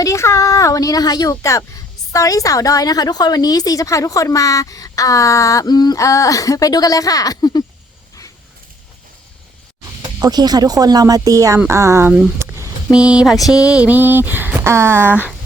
วัสดีค่ะ วันนี้นะคะอยู่กับ Story สาวดอยนะคะ ทุกคนวันนี้ซีจะพาทุกคนมาอ่าเออไปดูกันเลยค่ะ โอเคค่ะทุกคนเรามาเตรียมมีผักชีมี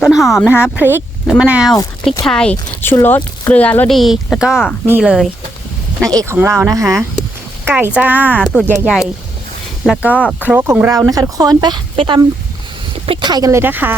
ต้นหอมนะคะ พริกหรือมะนาวพริกไทยชูรสเกลือรสดี แล้วก็นี่เลยนางเอกของเรานะคะ ไก่จ้าตูดใหญ่ ๆ แล้วก็โครกของเรานะคะ ทุกคนไปไปตำ ริกไทยกันเลยนะคะ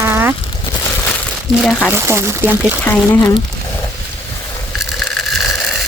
นี่เลยค่ะทุกคนเตรียมพริกไทยนะคะ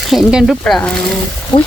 เห็นกันหรือเปล่าอุ้ย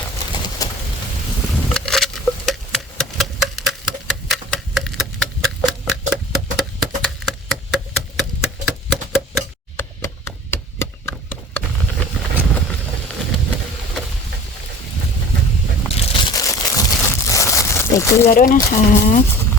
ใส่เกลือด้วยนะคะ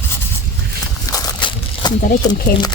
มันจะได้เค็มๆ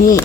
นี่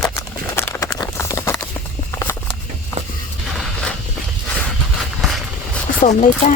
ผสมเลยจ้า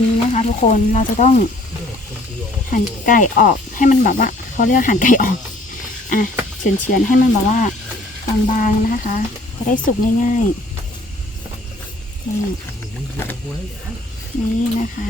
นี่นะคะทุกคนเราจะต้องหั่นไก่ออกให้มันแบบว่าเขาเรียกว่าหั่นไก่ออก อะเฉือนเฉือนให้มันแบบว่าบางๆนะคะ จะได้สุกง่ายๆนี่ นี่นะคะ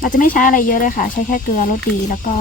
เราจะไม่ใช้อะไรเยอะเลยค่ะ ใช้แค่เกลือรสดีแล้วก็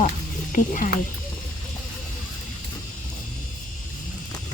พริกไทย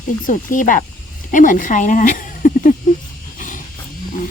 เป็นสูตรที่แบบไม่เหมือนใครนะคะอะ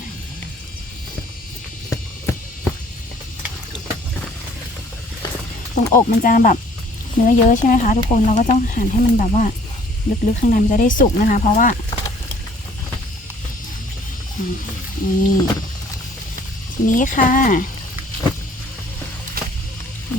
ตรงอกมันจะแบบเนื้อเยอะใช่ไหมคะ ทุกคนเราก็ต้องหั่นให้มันแบบว่า ลึกๆข้างในมันจะได้สุกนะคะ เพราะว่า นี่ทีนี้ค่ะ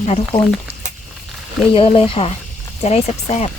ค่ะทุกคน เยอะๆเลยค่ะ จะได้แซ่บๆ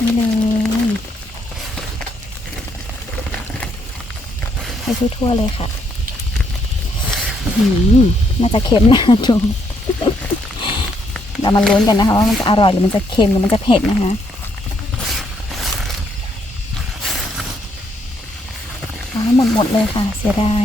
นี่เลยให้ทั่วๆเลยค่ะอืมน่าจะเค็มนะดู เรามาลุ้นกันนะคะ ว่ามันจะอร่อยหรือมันจะเค็มหรือมันจะเผ็ดนะคะอาให้หมดหมดเลยค่ะ เสียดาย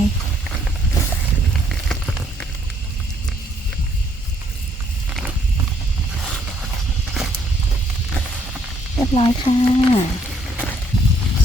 เรียบร้อยค่ะ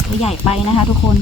ตัวใหญ่ไปนะคะทุกคน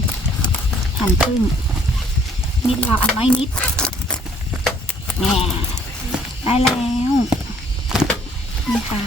หั่นครึ่ง นิดเราอันน้อยนิดแหม่ได้แล้ว นี่ค่ะ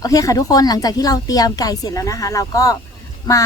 โอเคค่ะทุกคนหลังจากที่เราเตรียมไก่เสร็จแล้วนะคะ เราก็มา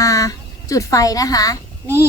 จุดไฟนะคะ นี่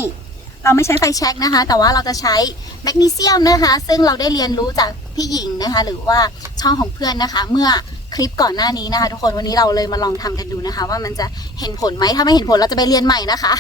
เราไม่ใช้ไฟแช็กนะคะ แต่ว่าเราจะใช้แมกนีเซียมนะคะ ซึ่งเราได้เรียนรู้จากพี่หญิงนะคะ หรือว่าช่องของเพื่อนนะคะ เมื่อคลิปก่อนหน้านี้นะคะ ทุกคนวันนี้เราเลยมาลองทำกันดูนะคะ ว่ามันจะเห็นผลไหมถ้าไม่เห็นผลเราจะไปเรียนใหม่นะคะ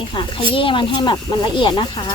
นี่ค่ะ ขยี้มันให้แบบมันละเอียดนะคะ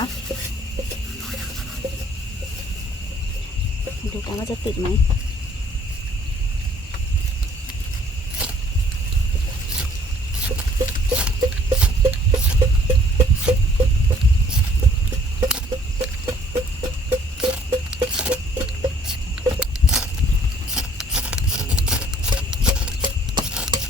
ดูกันว่าจะติดไหม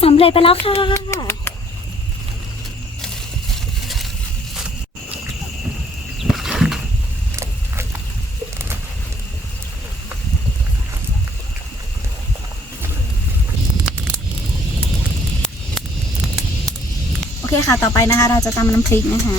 โอ เคสำเร็จไปแล้วค่ะ โอเคค่ะ ต่อไปนะคะ เราจะตำน้ำพริกนะคะ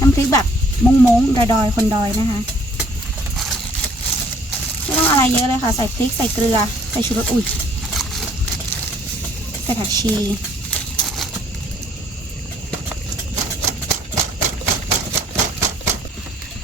น้ำพริกแบบมงมงดอยดอยคนดอยนะคะไม่ต้องอะไรเยอะเลยค่ะ ใส่พริกใส่เกลือ ใส่ชูรส อุ่ย ใส่ผักชี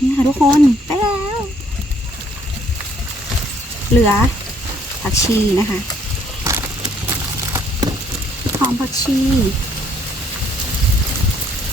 นี่ค่ะทุกคนได้แล้ว เหลือผักชีนะคะหอมผักชี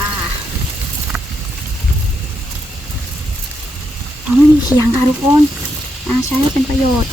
อ่าอ๋อไม่มีเขียงค่ะทุกคนอาใช้ให้เป็นประโยชน์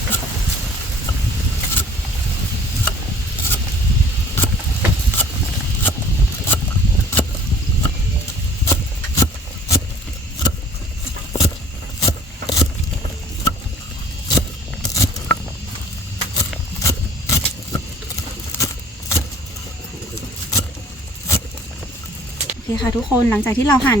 คค่ะทุกคนหลังจากที่เราหั่น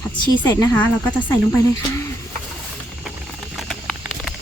ผักชีเสร็จนะคะ เราก็จะใส่ลงไปเลยค่ะ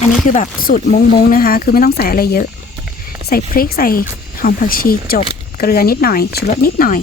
อันนี้คือแบบสูตรมงมงๆนะคะ คือไม่ต้องใส่อะไรเยอะ ใส่พริกใส่หอมผักชีจบเกลือนิดหน่อยชูรสนิดหน่อย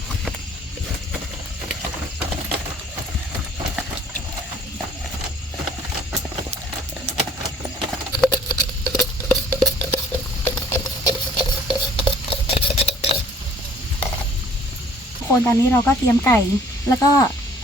คนตอนนี้เราก็เตรียมไก่ แล้วก็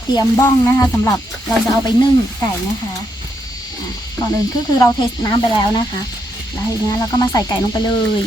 เตรียมบ้องนะคะสำหรับเราจะเอาไปนึ่งไก่นะคะก่อนอื่นก็คือเราเทสน้ำไปแล้วนะคะ แล้วทีนี้เราก็มาใส่ไก่ลงไปเลย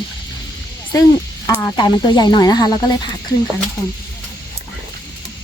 ซึ่งไก่มันตัวใหญ่หน่อยนะคะ เราก็เลยผ่าครึ่งค่ะทุกคน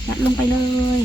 ยัดลงไปเลย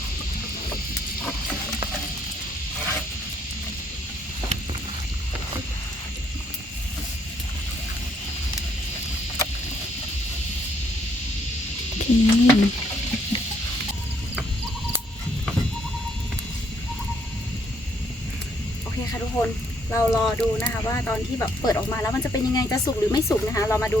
เคค่ะทุกคนเรารอดูนะคะ ว่าตอนที่แบบเปิดออกมาแล้วมันจะเป็นยังไงจะสุกหรือไม่สุกนะคะ เรามาดู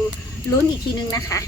ลุ้นอีกทีนึงนะคะ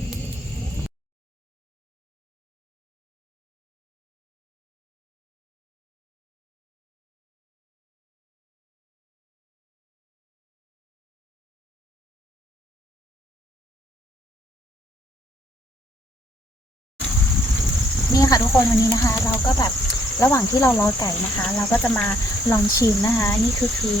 นี่ค่ะทุกคนวันนี้นะคะ เราก็แบบ ระหว่างที่เรารอไก่นะคะ เราก็จะมาลองชิมนะคะ นี่คือคือ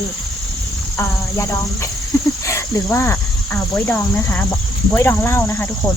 อยาดอง หรือว่าอาบวยดองนะคะบวยดองเหล้านะคะ ทุกคน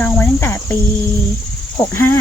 ดองไว้ตั้งแต่ปีหกห้า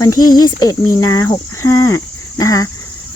วันที่ยี่สิบเอ็ดมีนาหกห้านะคะ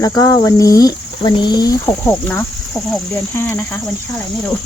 แล้วก็วันนี้วันนี้หกหกเนาะหกหกเดือนห้านะคะ วันที่เท่าไหร่ไม่รู้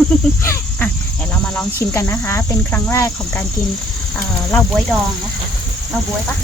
อะเดี๋ยวเรามาลองชิมกันนะคะ เป็นครั้งแรกของการกินเอ่อเหล้าบวยดองนะคะเอาบวยปะ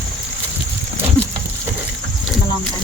องกัน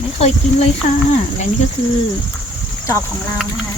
ไม่เคยกินเลยค่ะ และนี่ก็คือจอบของเรานะคะ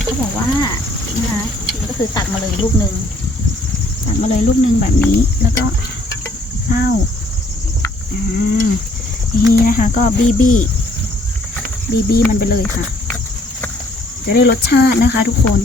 เขาบอกว่านะคะก็คือตักมาเลยลูกหนึ่งตักมาเลยลูกหนึ่งแบบนี้ แล้วก็เหล้าอ่านี่นะคะ ก็บีบีบีบีมันไปเลยค่ะ จะได้รสชาตินะคะ ทุกคน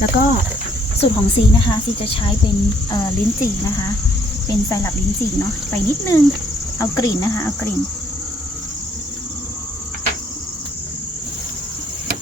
แล้วก็สูตรของซีนะคะซีจะใช้เป็นลิ้นจี่นะคะ เป็นไซรัปลิ้นจี่เนาะไปนิดนึงเอากลิ่นนะคะ เอากลิ่น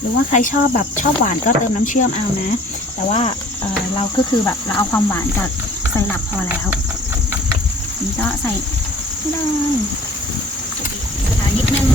หรือว่าใครชอบแบบชอบหวานก็เติมน้ำเชื่อมเอานะ แต่ว่าเเราก็คือแบบเราเอาความหวานจากไซรัปพอแล้วอันนี้ก็ใส่ได้ใส่นิดนึง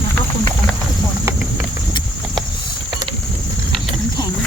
แล้วก็คนๆค่ะทุกคนน้ำแข็ง ข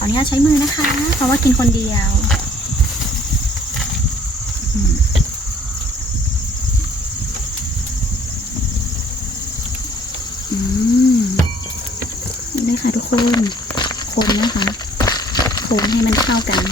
ออนุญาตใช้มือนะคะ เพราะว่ากินคนเดียวอืมนี่เลยค่ะทุกคน คนนะคะ คนให้มันเข้ากัน แ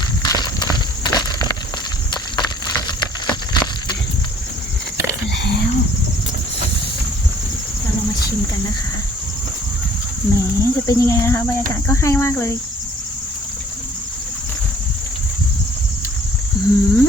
ล้ว เราลองมาชิมกันนะคะแหมจะเป็นยังไงนะคะบรรยากาศก็ให้มากเลย อืม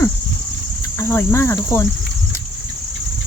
อร่อยมากค่ะทุกคน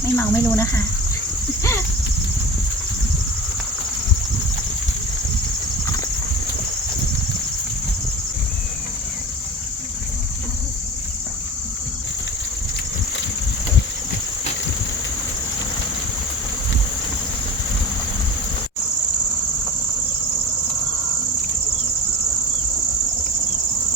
ไม่เมาไม่รู้นะคะ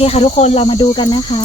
เคค่ะทุกคนเรามาดูกันนะคะ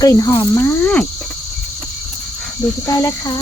กลิ่นหอมมาก ดูใกล้ๆเลยค่ะ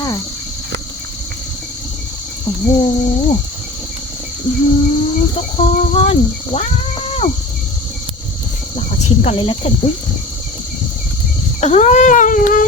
โอ้โหอื้อหือทุกคน ว้าว เราขอชิมก่อนเลยแล้วกันอุ้ยเอ้ย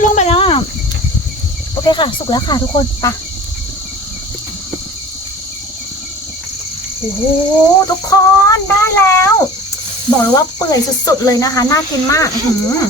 ลงไปแล้ว โอเคค่ะ สุกแล้วค่ะทุกคนไป โอ้โหทุกคนได้แล้ว บอกเลยว่าเปื่อยสุดๆเลยนะคะน่ากินมากหืออื้อ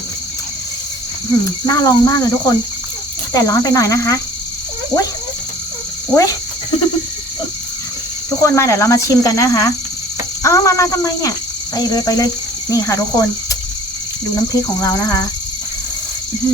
หือน่าลองมากเลยทุกคน แต่ร้อนไปหน่อยนะคะอุ้ยอุ้ยทุกคนมาเดี๋ยวเรามาชิมกันนะคะเอามามาทำไมเนี่ย ไปเลยไปเลย นี่ค่ะ ทุกคน ดูน้ำพริกของเรานะคะอื้อหื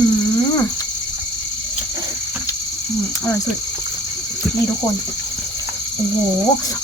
มอร่อยสุด นี่ทุกคน โอ้โห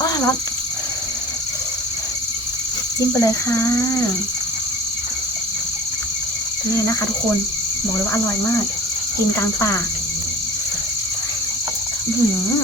อ้อร้อน จิ้มไปเลยค่ะ นี่นะคะทุกคนบอกเลยว่าอร่อยมาก กินกลางป่าอือหืม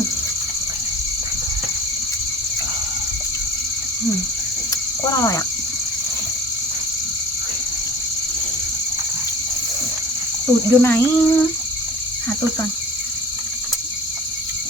โคตรอร่อยอะตูดอยู่ไหน หาตูดก่อน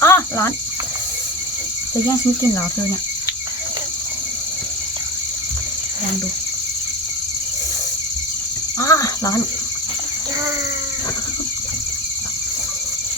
อ้อร้อน จะแย่งฉันกินเหรอเธอเนี่ย ลองดูอ้าร้อน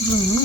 อื้อหือ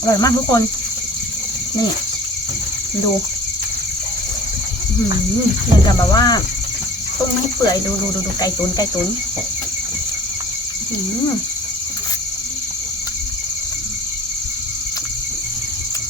อร่อยมากทุกคน นี่ ดูอื้อหือเหมือนกับแบบว่าต้มไม่เปื่อยดูดูดูดูไก่ตุนไก่ตุนอื้อหือ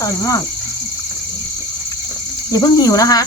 อร่อยมากอย่าเพิ่งหิวนะคะ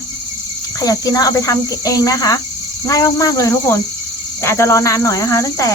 ใครอยากกินนะเอาไปทำเองนะคะ ง่ายมากๆเลยทุกคน แต่อาจจะรอนานหน่อยนะคะ ตั้งแต่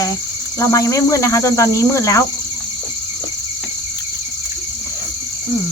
เรามายังไม่มืดนะคะ จนตอนนี้มืดแล้ว อืม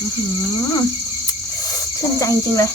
อื้อหือชื่นใจจริงๆเลย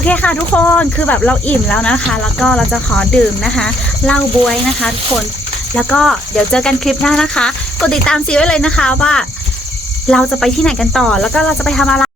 อเคค่ะทุกคนคือแบบเราอิ่มแล้วนะคะ แล้วก็เราจะขอดื่มนะคะเหล้าบวยนะคะ ทุกคนแล้วก็เดี๋ยวเจอกันคลิปหน้านะคะ กดติดตามซีไว้เลยนะคะว่า เราจะไปที่ไหนกันต่อ แล้วก็เราจะไปทำอะไร